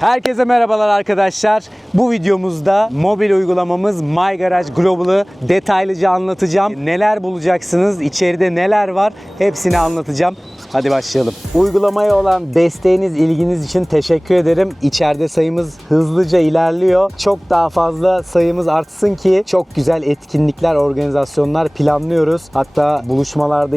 Herkese merhabalar arkadaşlar. Bu videomuzda mobil uygulamamız My Garage Global'ı detaylıca anlatacağım. Neler bulacaksınız, içeride neler var hepsini anlatacağım. Hadi başlayalım. Uygulamaya olan desteğiniz, ilginiz için teşekkür ederim. İçeride sayımız hızlıca ilerliyor. Çok daha fazla sayımız artsın ki çok güzel etkinlikler, organizasyonlar planlıyoruz. Hatta buluşmalarda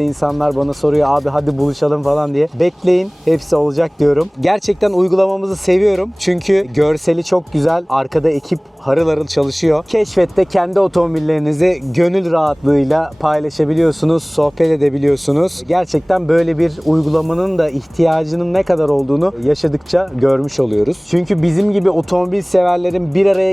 insanlar bana soruyor abi hadi buluşalım falan diye. Bekleyin hepsi olacak diyorum. Gerçekten uygulamamızı seviyorum. Çünkü görseli çok güzel. Arkada ekip harıl harıl çalışıyor. Keşfette kendi otomobillerinizi gönül rahatlığıyla paylaşabiliyorsunuz, sohbet edebiliyorsunuz. Gerçekten böyle bir uygulamanın da ihtiyacının ne kadar olduğunu yaşadıkça görmüş oluyoruz. Çünkü bizim gibi otomobil severlerin bir araya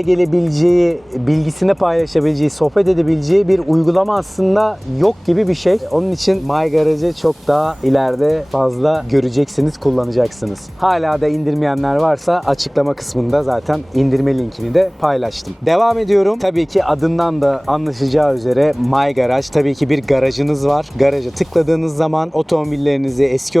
gelebileceği, bilgisini paylaşabileceği, sohbet edebileceği bir uygulama aslında yok gibi bir şey. Onun için My Garage'ı çok daha ileride fazla göreceksiniz, kullanacaksınız. Hala da indirmeyenler varsa açıklama kısmında zaten indirme linkini de paylaştım. Devam ediyorum. Tabii ki adından da anlaşılacağı üzere My Garage. Tabii ki bir garajınız var. Garaja tıkladığınız zaman otomobillerinizi, eski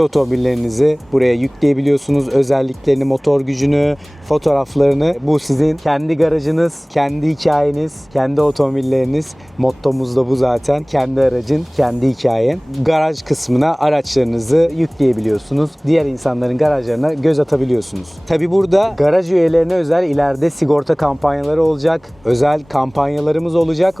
otomobillerinizi buraya yükleyebiliyorsunuz. Özelliklerini, motor gücünü, fotoğraflarını. Bu sizin kendi garajınız, kendi hikayeniz, kendi otomobilleriniz. Mottomuz da bu zaten. Kendi aracın, kendi hikayen. Garaj kısmına araçlarınızı yükleyebiliyorsunuz. Diğer insanların garajlarına göz atabiliyorsunuz. Tabi burada garaj üyelerine özel ileride sigorta kampanyaları olacak. Özel kampanyalarımız olacak.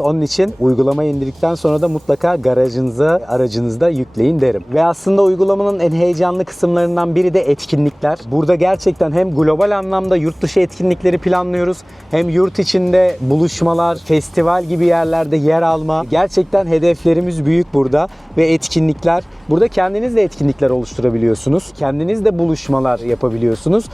Onun için uygulama indirdikten sonra da mutlaka garajınıza, aracınızda yükleyin derim. Ve aslında uygulamanın en heyecanlı kısımlarından biri de etkinlikler. Burada gerçekten hem global anlamda yurt dışı etkinlikleri planlıyoruz. Hem yurt içinde buluşmalar, festival gibi yerlerde yer alma. Gerçekten hedeflerimiz büyük burada ve etkinlikler. Burada kendiniz de etkinlikler oluşturabiliyorsunuz. Kendiniz de buluşmalar yapabiliyorsunuz.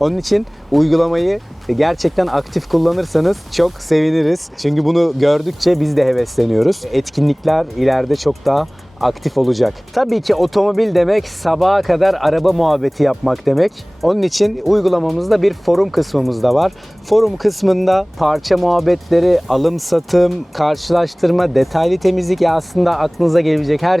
Onun için uygulamayı gerçekten aktif kullanırsanız çok seviniriz. Çünkü bunu gördükçe biz de hevesleniyoruz. Etkinlikler ileride çok daha aktif olacak. Tabii ki otomobil demek sabaha kadar araba muhabbeti yapmak demek. Onun için uygulamamızda bir forum kısmımız da var. Forum kısmında parça muhabbetleri, alım satım, karşılaştırma, detaylı temizlik ya aslında aklınıza gelebilecek her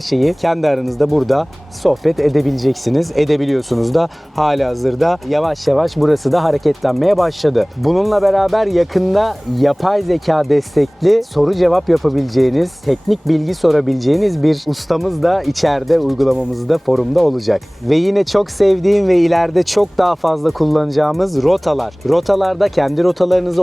şeyi kendi aranızda burada sohbet edebileceksiniz. Edebiliyorsunuz da hali hazırda yavaş yavaş burası da hareketlenmeye başladı. Bununla beraber yakında yapay zeka destekli soru cevap yapabileceğiniz, teknik bilgi sorabileceğiniz bir ustamız da içeride uygulamamızda forumda olacak. Ve yine çok sevdiğim ve ileride çok daha fazla kullanacağımız rotalar. Rotalarda kendi rotalarınızı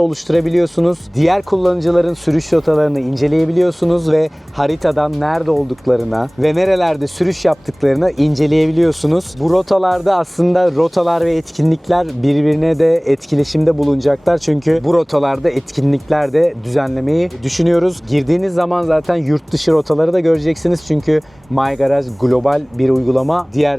oluşturabiliyorsunuz. Diğer kullanıcıların sürüş rotalarını inceleyebiliyorsunuz ve haritadan nerede olduklarına ve nerelerde sürüş yaptıklarını inceleyebiliyorsunuz. Bu rotalarda aslında rotalar ve etkinlikler birbirine de etkileşimde bulunacaklar. Çünkü bu rotalarda etkinlikler de düzenlemeyi düşünüyoruz. Girdiğiniz zaman zaten yurt dışı rotaları da göreceksiniz. Çünkü Garage global bir uygulama. Diğer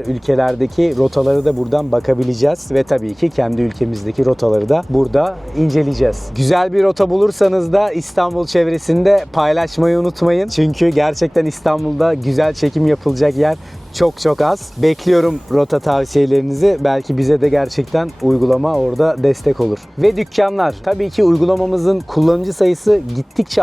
ülkelerdeki rotaları da buradan bakabileceğiz ve tabii ki kendi ülkemizdeki rotaları da burada inceleyeceğiz. Güzel bir rota bulursanız da İstanbul çevresinde paylaşmayı unutmayın. Çünkü gerçekten İstanbul'da güzel çekim yapılacak yer çok çok az. Bekliyorum rota tavsiyelerinizi. Belki bize de gerçekten uygulama orada destek olur. Ve dükkanlar. Tabii ki uygulamamızın kullanıcı sayısı gittikçe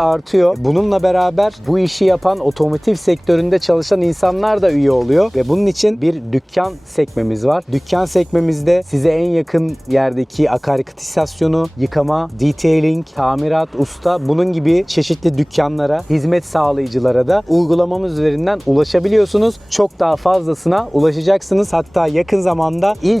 artıyor. Bununla beraber bu işi yapan otomotiv sektöründe çalışan insanlar da üye oluyor. Ve bunun için bir dükkan sekmemiz var. Dükkan sekmemizde size en yakın yerdeki akaryakıt istasyonu, yıkama, detailing, tamirat, usta bunun gibi çeşitli dükkanlara, hizmet sağlayıcılara da uygulamamız üzerinden ulaşabiliyorsunuz. Çok daha fazlasına ulaşacaksınız. Hatta yakın zamanda il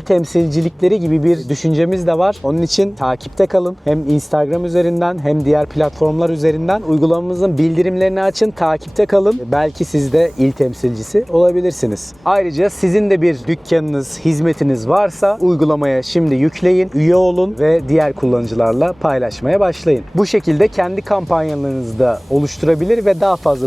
temsilcilikleri gibi bir düşüncemiz de var. Onun için takipte kalın. Hem Instagram üzerinden hem diğer platformlar üzerinden uygulamamızın bildirimlerini açın, takipte kalın. Belki siz de il temsilcisi olabilirsiniz. Ayrıca sizin de bir dükkanınız, hizmetiniz varsa uygulamaya şimdi yükleyin, üye olun ve diğer kullanıcılarla paylaşmaya başlayın. Bu şekilde kendi kampanyalarınızı da oluşturabilir ve daha fazla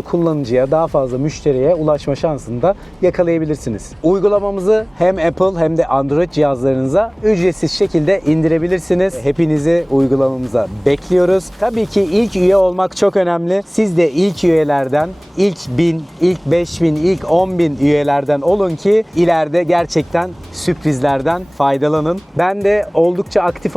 kullanıcıya, daha fazla müşteriye ulaşma şansını da yakalayabilirsiniz. Uygulamamızı hem Apple hem de Android cihazlarınıza ücretsiz şekilde indirebilirsiniz. Hepinizi uygulamamıza bekliyoruz. Tabii ki ilk üye olmak çok önemli. Siz de ilk üyelerden, ilk 1000, ilk 5000, ilk 10000 üyelerden olun ki ileride gerçekten sürprizlerden faydalanın. Ben de oldukça aktif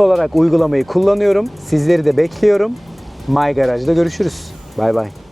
olarak uygulamayı kullanıyorum. Sizleri de bekliyorum. My Garage'da görüşürüz. Bay bay.